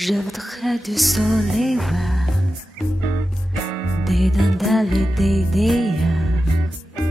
Je voudrais du soleil des dindales et des déas,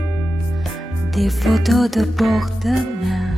des photos de bord de mer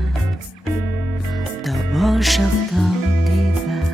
dans mon jardin d'hiver.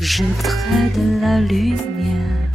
Je voudrais de la lumière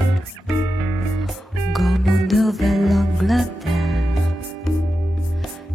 comme en Nouvelle-Angleterre.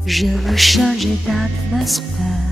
Je veux changer d'atmosphère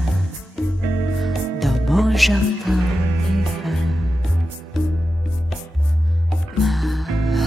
mon jardin d'hiver. Ma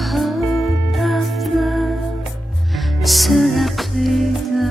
robe à sous la pluie de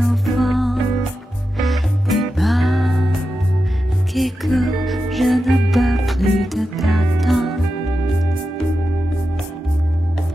novembre. Des mains qui courent, je ne peux plus de t'attendre.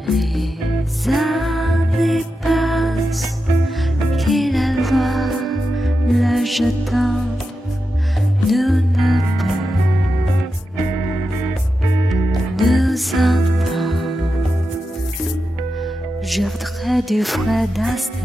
Les années passent, qu'il a loi, le jetant, Je voudrais du frais d'Aster,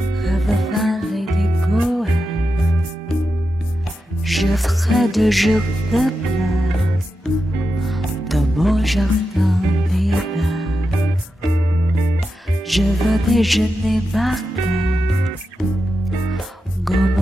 revêt des poèmes. Je ferai de jours de pleurs dans mon jardin d'hiver. Je veux déjeuner par terre,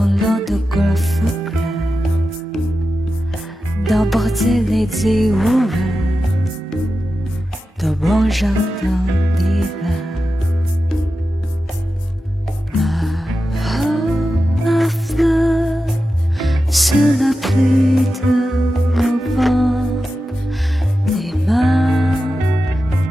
long de clair, d'emporter les ouverts dans mon jardin d'hiver. Ma robe à fleurs sous la pluie de novembre, des mains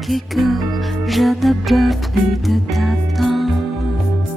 qui courent, je ne peux plus de t'attendre.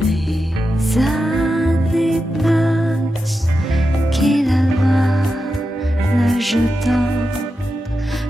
Les années passent,